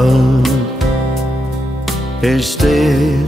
sjön är still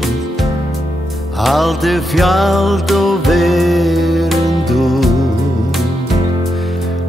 Allt er fjallt og veren du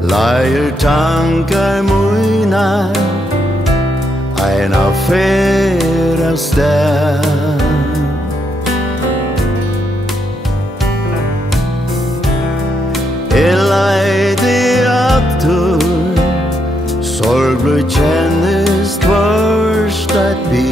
Leier tankar moina Ein affära stær. Ella er det at du Sorg blir kjennes at be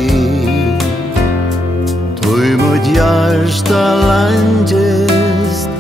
Tui mot jarsta langest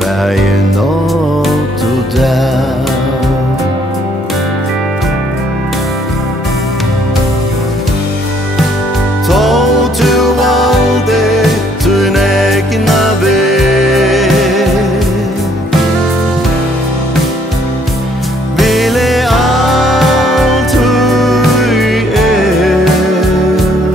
Bæje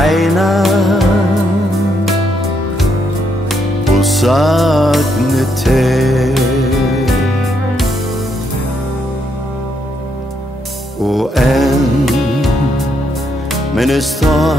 kaynar Bu sahnete O en men sta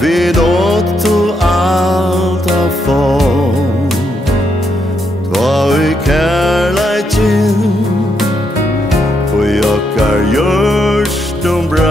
Vid åtto alt av folk Dva vi kærleikin Og jokkar jørstum brød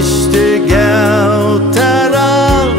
miste gautar all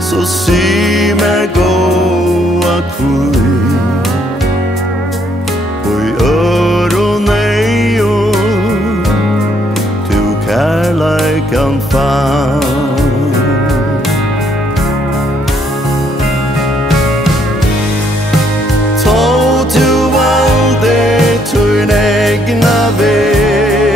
Så sy mer goa kvui Oi öronejo Tu kærleikan fann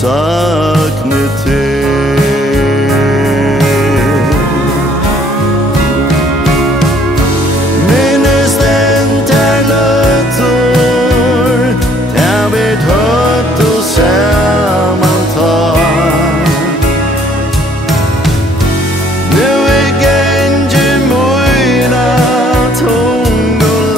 sag ne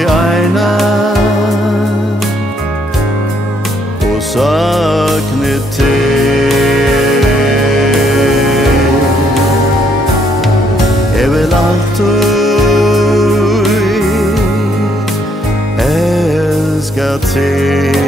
i eina. Og sakne til Jeg vil alltid elska til